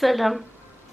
Selam.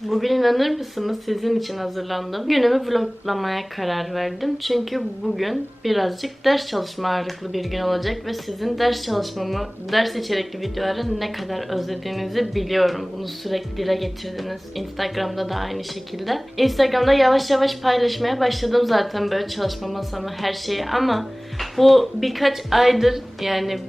Bugün inanır mısınız sizin için hazırlandım. Günümü vloglamaya karar verdim. Çünkü bugün birazcık ders çalışma ağırlıklı bir gün olacak ve sizin ders çalışmamı, ders içerikli videoları ne kadar özlediğinizi biliyorum. Bunu sürekli dile getirdiniz. Instagram'da da aynı şekilde. Instagram'da yavaş yavaş paylaşmaya başladım zaten böyle çalışma masamı, her şeyi ama bu birkaç aydır yani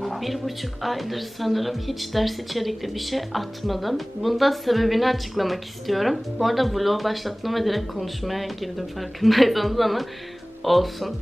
bu bir buçuk aydır sanırım hiç ders içerikli bir şey atmadım. Bunda sebebini açıklamak istiyorum. Bu arada vlog başlattım ve direkt konuşmaya girdim farkındaysanız ama olsun.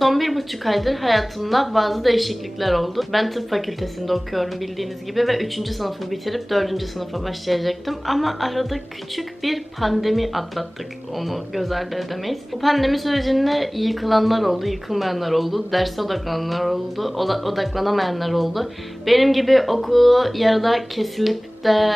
Son bir buçuk aydır hayatımda bazı değişiklikler oldu. Ben tıp fakültesinde okuyorum bildiğiniz gibi ve 3. sınıfı bitirip 4. sınıfa başlayacaktım. Ama arada küçük bir pandemi atlattık. Onu göz ardı edemeyiz. Bu pandemi sürecinde yıkılanlar oldu, yıkılmayanlar oldu, derse odaklananlar oldu, oda- odaklanamayanlar oldu. Benim gibi okulu yarıda kesilip de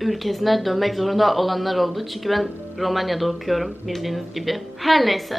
ülkesine dönmek zorunda olanlar oldu. Çünkü ben Romanya'da okuyorum bildiğiniz gibi. Her neyse.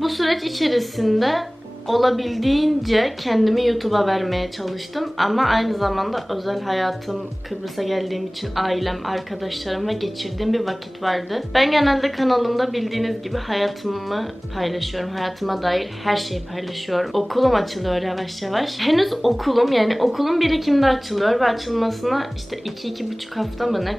Bu süreç içerisinde olabildiğince kendimi YouTube'a vermeye çalıştım ama aynı zamanda özel hayatım, Kıbrıs'a geldiğim için ailem, arkadaşlarım ve geçirdiğim bir vakit vardı. Ben genelde kanalımda bildiğiniz gibi hayatımı paylaşıyorum. Hayatıma dair her şeyi paylaşıyorum. Okulum açılıyor yavaş yavaş. Henüz okulum yani okulum 1 Ekim'de açılıyor ve açılmasına işte 2-2,5 hafta mı ne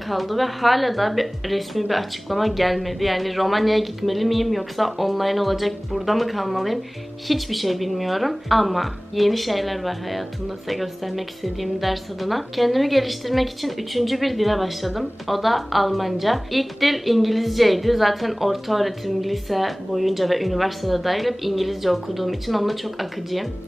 kaldı ve hala da bir resmi bir açıklama gelmedi. Yani Romanya'ya gitmeli miyim yoksa online olacak burada mı kalmalıyım? Hiçbir şey bilmiyorum ama yeni şeyler var hayatımda size göstermek istediğim ders adına. Kendimi geliştirmek için üçüncü bir dile başladım. O da Almanca. İlk dil İngilizceydi. Zaten orta öğretim, lise boyunca ve üniversitede dahil hep İngilizce okuduğum için onunla çok akıcıyım.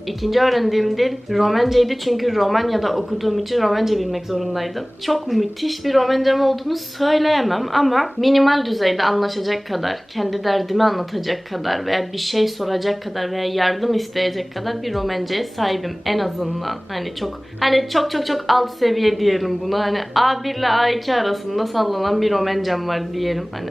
İkinci öğrendiğim dil Romenceydi çünkü Romanya'da okuduğum için Romence bilmek zorundaydım. Çok müthiş bir Romencem olduğunu söyleyemem ama minimal düzeyde anlaşacak kadar, kendi derdimi anlatacak kadar veya bir şey soracak kadar veya yardım isteyecek kadar bir Romenceye sahibim en azından. Hani çok hani çok çok çok alt seviye diyelim buna. Hani A1 ile A2 arasında sallanan bir Romencem var diyelim. Hani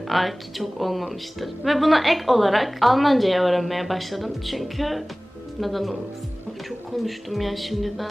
A2 çok olmamıştır. Ve buna ek olarak Almancayı öğrenmeye başladım. Çünkü neden olmasın? Çok konuştum ya şimdiden.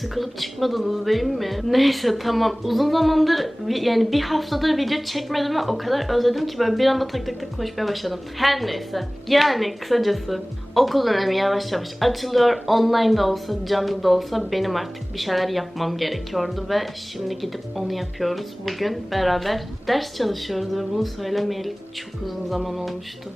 Sıkılıp çıkmadınız değil mi? Neyse tamam. Uzun zamandır yani bir haftadır video çekmedim ve o kadar özledim ki böyle bir anda tak tak tak koşmaya başladım. Her neyse. Yani kısacası okul dönemi yavaş yavaş açılıyor. Online de olsa canlı da olsa benim artık bir şeyler yapmam gerekiyordu ve şimdi gidip onu yapıyoruz. Bugün beraber ders çalışıyoruz ve bunu söylemeyeli çok uzun zaman olmuştu.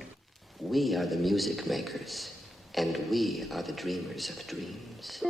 We are the music makers, and we are the dreamers of dreams.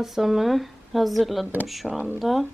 Masamı hazırladım şu anda.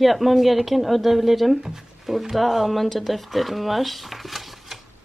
Yapmam gereken ödevlerim. Burada Almanca defterim var.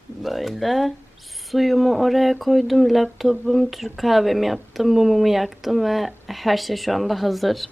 Böyle. Suyumu oraya koydum. Laptopum, Türk kahvemi yaptım. Mumumu yaktım ve her şey şu anda hazır.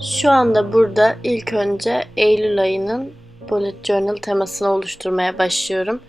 Şu anda burada ilk önce Eylül ayının Bullet Journal temasını oluşturmaya başlıyorum.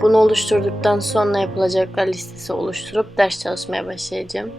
Bunu oluşturduktan sonra yapılacaklar listesi oluşturup ders çalışmaya başlayacağım.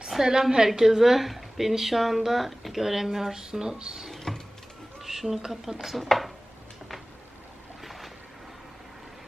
Selam herkese. Beni şu anda göremiyorsunuz. Şunu kapatın.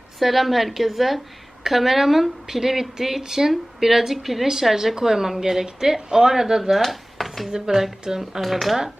Selam herkese. Kameramın pili bittiği için birazcık pilini şarja koymam gerekti. O arada da sizi bıraktığım arada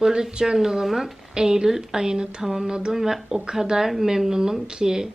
Bullet Journal'ımın Eylül ayını tamamladım ve o kadar memnunum ki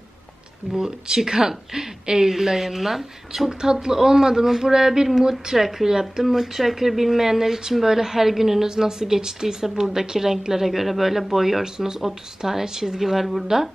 bu çıkan Eylül ayından. Çok tatlı olmadı mı? Buraya bir mood tracker yaptım. Mood tracker bilmeyenler için böyle her gününüz nasıl geçtiyse buradaki renklere göre böyle boyuyorsunuz. 30 tane çizgi var burada.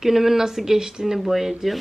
Günümün nasıl geçtiğini boyayacağım.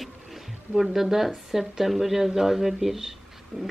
Burada da September yazıyor ve bir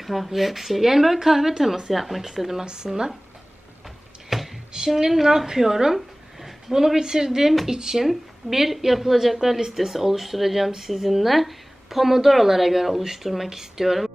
kahve şey. Yani böyle kahve teması yapmak istedim aslında. Şimdi ne yapıyorum? Bunu bitirdiğim için bir yapılacaklar listesi oluşturacağım sizinle. Pomodoro'lara göre oluşturmak istiyorum.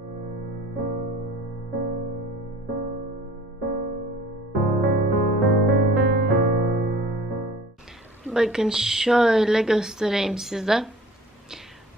Bakın şöyle göstereyim size.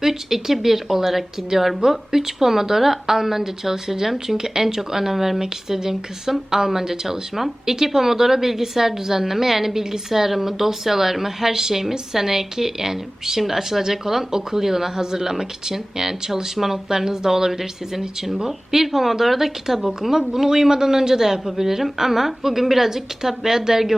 3-2-1 olarak gidiyor bu. 3 Pomodoro Almanca çalışacağım. Çünkü en çok önem vermek istediğim kısım Almanca çalışmam. 2 Pomodoro bilgisayar düzenleme. Yani bilgisayarımı, dosyalarımı, her şeyimiz seneki yani şimdi açılacak olan okul yılına hazırlamak için. Yani çalışma notlarınız da olabilir sizin için bu. 1 Pomodoro da kitap okuma. Bunu uyumadan önce de yapabilirim ama bugün birazcık kitap veya dergi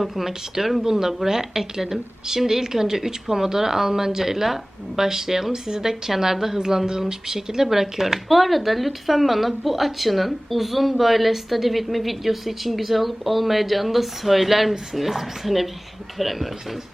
okumak istiyorum. Bunu da buraya ekledim. Şimdi ilk önce 3 Pomodoro Almanca ile başlayalım. Sizi de kenarda hızlandırılmış bir şekilde bırakıyorum. Bu arada lütfen bana bu açının uzun böyle study with me videosu için güzel olup olmayacağını da söyler misiniz? Bir sene bile göremiyorsunuz.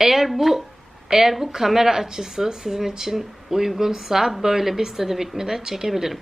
Eğer bu eğer bu kamera açısı sizin için uygunsa böyle bir study with me de çekebilirim.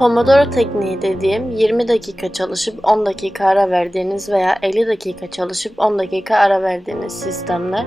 Pomodoro tekniği dediğim 20 dakika çalışıp 10 dakika ara verdiğiniz veya 50 dakika çalışıp 10 dakika ara verdiğiniz sistemler.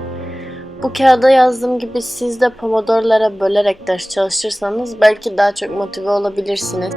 Bu kağıda yazdığım gibi siz de pomodorlara bölerek ders çalışırsanız belki daha çok motive olabilirsiniz.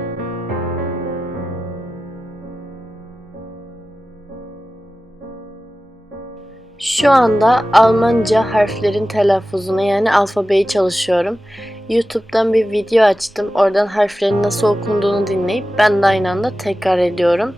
Şu anda Almanca harflerin telaffuzunu yani alfabeyi çalışıyorum. YouTube'dan bir video açtım. Oradan harflerin nasıl okunduğunu dinleyip ben de aynı anda tekrar ediyorum.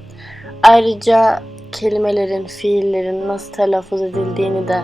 Ayrıca kelimelerin, fiillerin nasıl telaffuz edildiğini de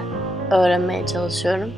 öğrenmeye çalışıyorum.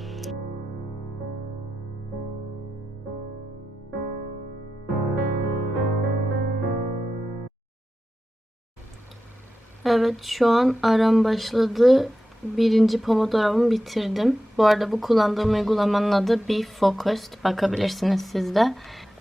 Evet şu an aram başladı. Birinci Pomodoro'mu bitirdim. Bu arada bu kullandığım uygulamanın adı Be Focused. Bakabilirsiniz siz de.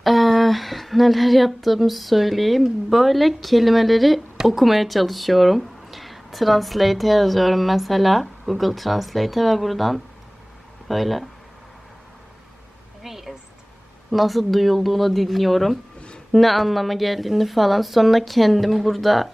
Ee, neler yaptığımı söyleyeyim. Böyle kelimeleri okumaya çalışıyorum. Translate'e yazıyorum mesela. Google Translate'e ve buradan böyle nasıl duyulduğunu dinliyorum. Ne anlama geldiğini falan. Sonra kendim burada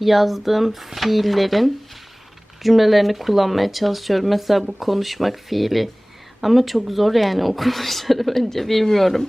yazdığım fiillerin cümlelerini kullanmaya çalışıyorum. Mesela bu konuşmak fiili. Ama çok zor yani okunuşları bence bilmiyorum.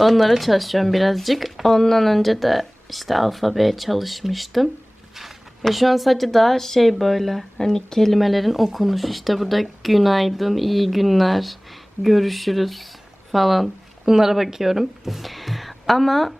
Onlara çalışıyorum birazcık. Ondan önce de işte alfabeye çalışmıştım. Ve şu an sadece daha şey böyle hani kelimelerin okunuşu işte burada günaydın, iyi günler, görüşürüz falan bunlara bakıyorum. Ama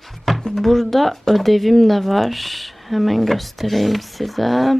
burada ödevim de var. Hemen göstereyim size.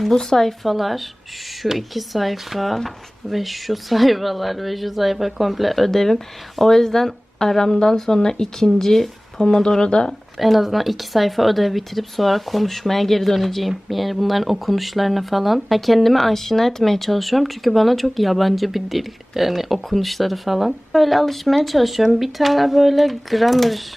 Bu sayfalar, şu iki sayfa ve şu sayfalar ve şu sayfa komple ödevim. O yüzden aramdan sonra ikinci Pomodoro'da en azından iki sayfa ödev bitirip sonra konuşmaya geri döneceğim. Yani bunların okunuşlarına falan. Ha, kendimi aşina etmeye çalışıyorum çünkü bana çok yabancı bir dil. Yani okunuşları falan. Böyle alışmaya çalışıyorum. Bir tane böyle grammar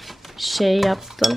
şey yaptım.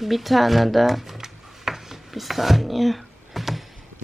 Bir tane de bir saniye.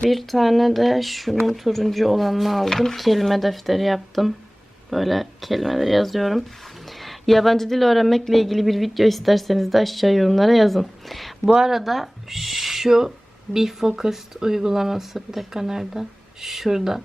Bir tane de şunun turuncu olanını aldım. Kelime defteri yaptım. Böyle kelimeleri yazıyorum. Yabancı dil öğrenmekle ilgili bir video isterseniz de aşağı yorumlara yazın. Bu arada şu Be Focused uygulaması bir dakika nerede? Şurada.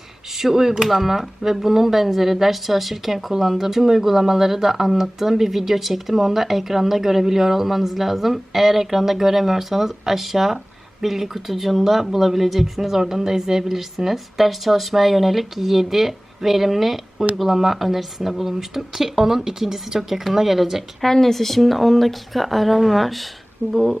Şu uygulama ve bunun benzeri ders çalışırken kullandığım tüm uygulamaları da anlattığım bir video çektim. Onu da ekranda görebiliyor olmanız lazım. Eğer ekranda göremiyorsanız aşağı bilgi kutucuğunda bulabileceksiniz. Oradan da izleyebilirsiniz. Ders çalışmaya yönelik 7 verimli uygulama önerisinde bulunmuştum. Ki onun ikincisi çok yakında gelecek. Her neyse şimdi 10 dakika aram var. Bu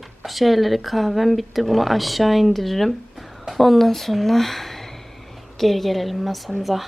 şeyleri kahvem bitti. Bunu aşağı indiririm. Ondan sonra geri gelelim masamıza.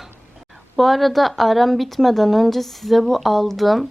Bu arada aram bitmeden önce size bu aldığım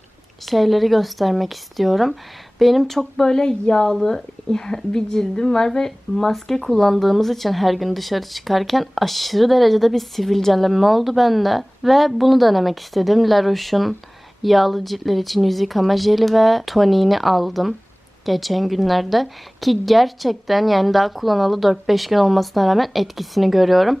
şeyleri göstermek istiyorum. Benim çok böyle yağlı bir cildim var ve maske kullandığımız için her gün dışarı çıkarken aşırı derecede bir sivilcelenme oldu bende. Ve bunu denemek istedim. La Roche'un yağlı ciltler için yüz yıkama jeli ve toniğini aldım geçen günlerde ki gerçekten yani daha kullanalı 4-5 gün olmasına rağmen etkisini görüyorum.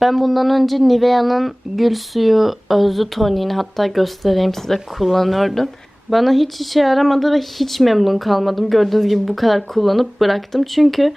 Ben bundan önce Nivea'nın gül suyu özlü toniğini hatta göstereyim size kullanıyordum. Bana hiç işe yaramadı ve hiç memnun kalmadım. Gördüğünüz gibi bu kadar kullanıp bıraktım. Çünkü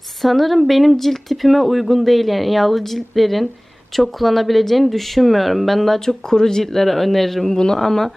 sanırım benim cilt tipime uygun değil yani yağlı ciltlerin çok kullanabileceğini düşünmüyorum. Ben daha çok kuru ciltlere öneririm bunu ama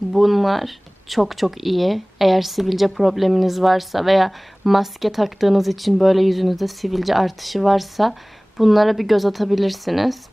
bunlar çok çok iyi. Eğer sivilce probleminiz varsa veya maske taktığınız için böyle yüzünüzde sivilce artışı varsa bunlara bir göz atabilirsiniz.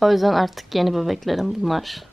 O yüzden artık yeni bebeklerim bunlar.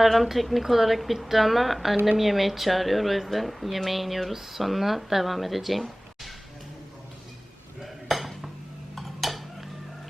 Aram teknik olarak bitti ama annem yemeğe çağırıyor. O yüzden yemeğe iniyoruz. Sonra devam edeceğim.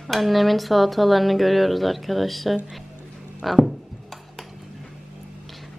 Annemin salatalarını görüyoruz arkadaşlar. Al.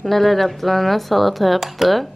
Neler yaptı anne? Salata yaptı.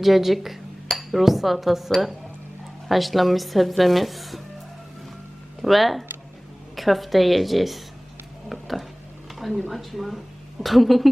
Cacık. Rus salatası. Haşlanmış sebzemiz. Ve köfte yiyeceğiz. Burada. Annem açma. Tamam.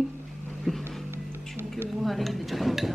Çünkü buhara gidecek orada.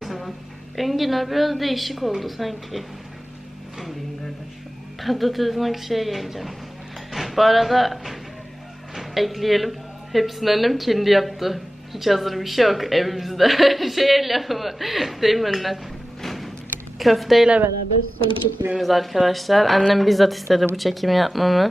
Tamam. Enginar biraz değişik oldu sanki. Bileyim kardeş. Patatesin şey yiyeceğim. Bu arada ekleyelim. Hepsini annem kendi yaptı. Hiç hazır bir şey yok evimizde. şey el yapımı. Değil mi anne? Köfteyle beraber son çekimimiz arkadaşlar. Annem bizzat istedi bu çekimi yapmamı.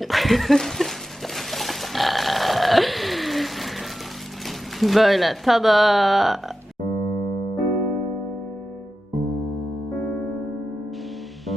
Böyle tada.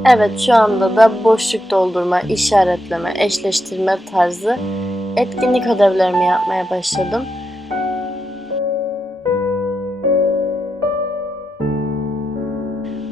Evet şu anda da boşluk doldurma, işaretleme, eşleştirme tarzı etkinlik ödevlerimi yapmaya başladım.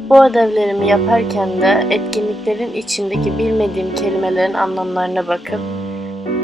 Bu ödevlerimi yaparken de etkinliklerin içindeki bilmediğim kelimelerin anlamlarına bakıp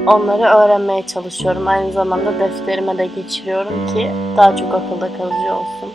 onları öğrenmeye çalışıyorum. Aynı zamanda defterime de geçiriyorum ki daha çok akılda kalıcı olsun.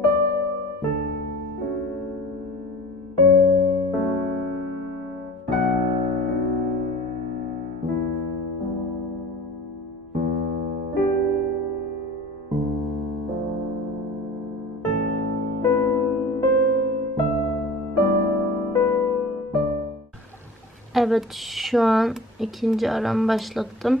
İkinci aram başlattım.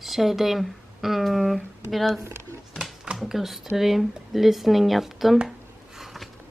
Şeydeyim. hmm, biraz göstereyim. Listening yaptım.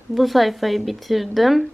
Bu sayfayı bitirdim.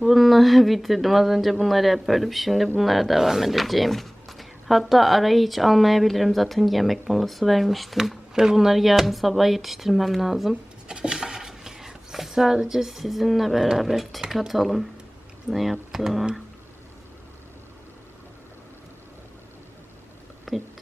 Bunları bitirdim. Az önce bunları yapıyordum. Şimdi bunlara devam edeceğim. Hatta arayı hiç almayabilirim. Zaten yemek molası vermiştim. Ve bunları yarın sabah yetiştirmem lazım. Sadece sizinle beraber tik atalım ne yaptığıma.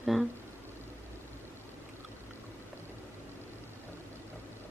Bitti.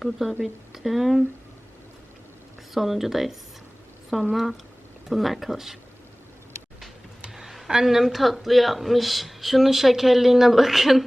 Bu da bitti. Sonuncudayız. Sonra bunlar kalır. Annem tatlı yapmış. Şunun şekerliğine bakın.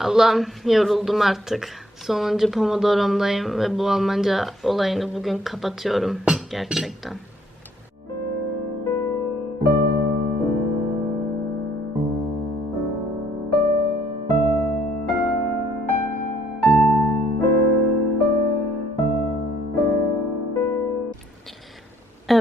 Allah'ım yoruldum artık. Sonuncu Pomodoro'mdayım ve bu Almanca olayını bugün kapatıyorum gerçekten.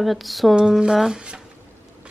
Evet sonunda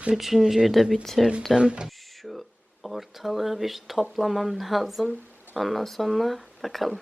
üçüncüyü de bitirdim. Şu ortalığı bir toplamam lazım. Ondan sonra bakalım.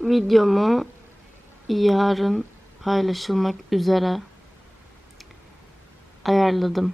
Videomu yarın paylaşılmak üzere ayarladım.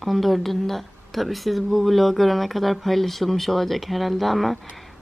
14'ünde. Tabi siz bu vlog görene kadar paylaşılmış olacak herhalde ama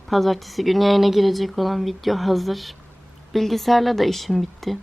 pazartesi günü yayına girecek olan video hazır. Bilgisayarla da işim bitti.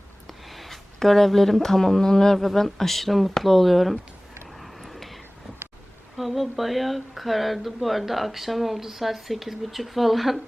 Görevlerim tamamlanıyor ve ben aşırı mutlu oluyorum. Hava bayağı karardı bu arada. Akşam oldu saat 8.30 falan.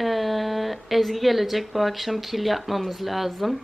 Ee, Ezgi gelecek. Bu akşam kil yapmamız lazım.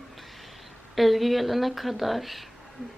Ezgi gelene kadar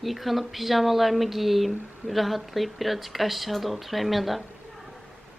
yıkanıp pijamalarımı giyeyim. Rahatlayıp birazcık aşağıda oturayım ya da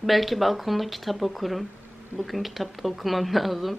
belki balkonda kitap okurum. Bugün kitapta okumam lazım.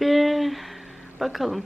Bir bakalım.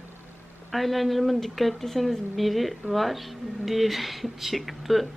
Eyelinerımın dikkat ettiyseniz biri var, diğeri çıktı.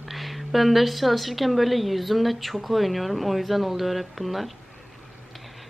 Ben ders çalışırken böyle yüzümle çok oynuyorum. O yüzden oluyor hep bunlar.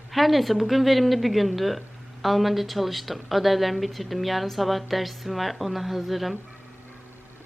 Her neyse bugün verimli bir gündü. Almanca çalıştım. Ödevlerimi bitirdim. Yarın sabah dersim var. Ona hazırım.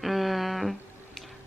Hmm.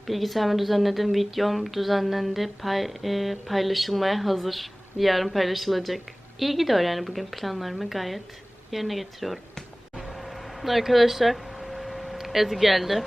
Bilgisayarımı düzenledim. Videom düzenlendi. Pay, e, paylaşılmaya hazır. Yarın paylaşılacak. İyi gidiyor yani bugün planlarımı gayet yerine getiriyorum. Arkadaşlar Ezgi geldi.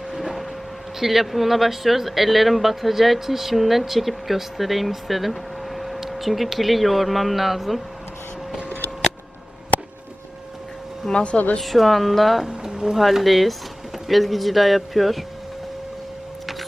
Kil yapımına başlıyoruz. Ellerim batacağı için şimdiden çekip göstereyim istedim. Çünkü kili yoğurmam lazım. Masada şu anda bu haldeyiz. Ezgi cila yapıyor.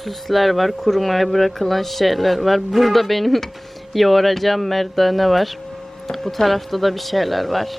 Süsler var. Kurumaya bırakılan şeyler var. Burada benim yoğuracağım merdane var. Bu tarafta da bir şeyler var.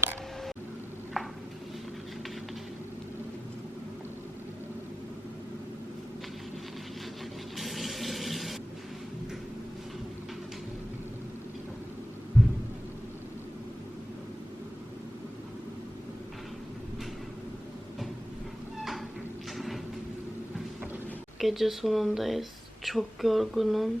Gece sonundayız. Çok yorgunum.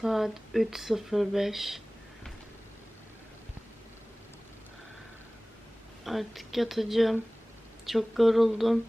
Saat 3.05. Artık yatacağım. Çok yoruldum.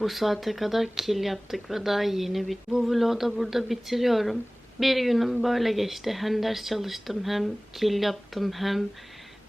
Bu saate kadar kill yaptık ve daha yeni bit. Bu vlogu da burada bitiriyorum. Bir günüm böyle geçti. Hem ders çalıştım, hem kill yaptım, hem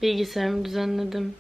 bilgisayarımı düzenledim.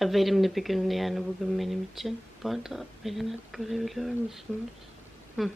Verimli bir gündü yani bugün benim için. Bu arada beni net görebiliyor musunuz? Hı.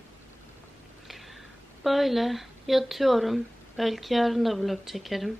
Böyle yatıyorum. Belki yarın da vlog çekerim.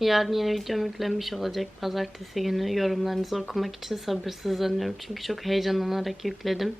Yarın yeni videom yüklenmiş olacak. Pazartesi günü yorumlarınızı okumak için sabırsızlanıyorum. Çünkü çok heyecanlanarak yükledim.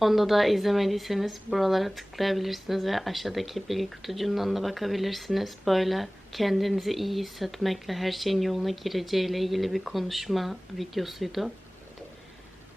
Onda da izlemediyseniz buralara tıklayabilirsiniz ve aşağıdaki bilgi kutucuğundan da bakabilirsiniz. Böyle kendinizi iyi hissetmekle her şeyin yoluna gireceğiyle ilgili bir konuşma videosuydu.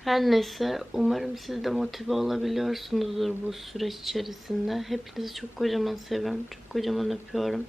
Her neyse umarım siz de motive olabiliyorsunuzdur bu süreç içerisinde. Hepinizi çok kocaman seviyorum. Çok kocaman öpüyorum.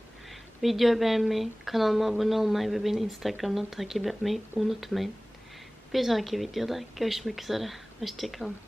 Videoyu beğenmeyi, kanalıma abone olmayı ve beni Instagram'dan takip etmeyi unutmayın. Bir sonraki videoda görüşmek üzere. Hoşçakalın.